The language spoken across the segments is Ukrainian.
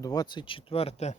24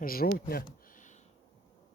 жовтня.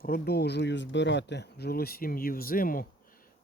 Продовжую збирати бджолосім'ї в зиму.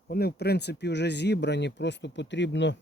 Вони, в принципі, вже зібрані, просто потрібно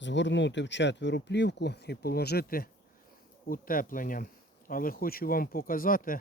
згорнути в четверу плівку і положити утеплення. Але хочу вам показати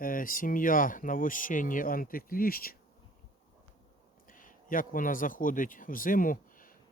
е, сім'я на вощині антикліщ, як вона заходить в зиму,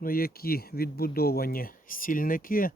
ну які відбудовані стільники.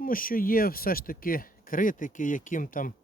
Тому що є все ж таки критики, яким там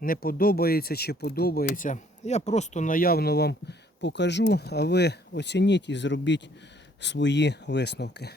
не подобається чи подобається. Я просто наявно вам покажу, а ви оцініть і зробіть свої висновки.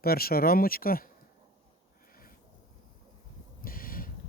Перша рамочка.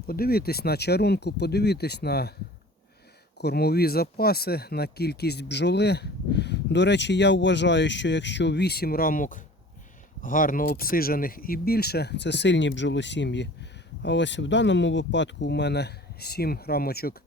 Подивитись на чарунку, подивитись на кормові запаси, на кількість бджоли. До речі, я вважаю, що якщо 8 рамок гарно обсижених і більше, це сильні бджолосім'ї. А ось в даному випадку у мене 7 рамочок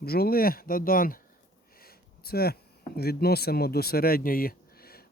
бджоли додан. Це відносимо до середньої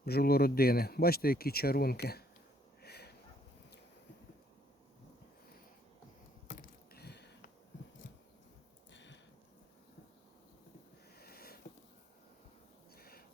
бджолородини. Бачите, які чарунки.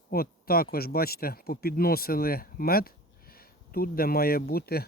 От також, бачите, попідносили мед тут, де має бути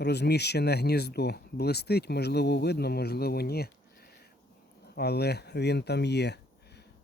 розміщене гніздо. Блистить, можливо, видно, можливо, ні. Але він там є.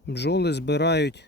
Бджоли збирають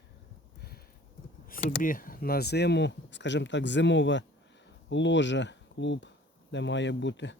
собі на зиму, скажімо так, зимове ложе, клуб, де має бути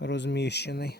розміщений.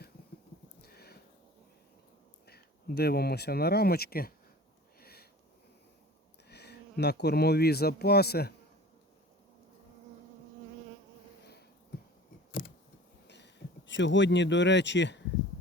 Дивимося на рамочки, на кормові запаси. Сьогодні, до речі,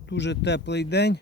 дуже теплий день.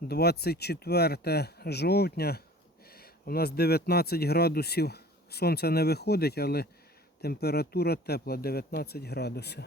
24 жовтня. У нас 19 градусів. Сонце не виходить, але температура тепла 19 градусів.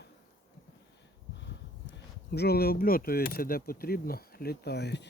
Бджоли обльотуються де потрібно, літають.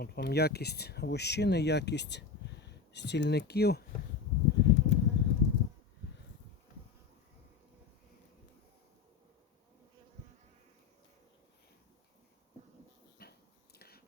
От вам якість вощини, якість стільників.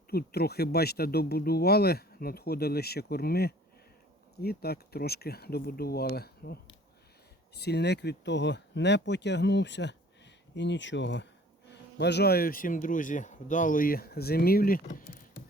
Тут трохи, бачите, добудували, надходили ще корми і так трошки добудували. Ну, Стільник від того не потягнувся і нічого. Бажаю всім, друзі, вдалої зимівлі.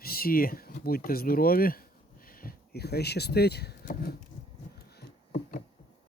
Всі будьте здорові і хай щастить.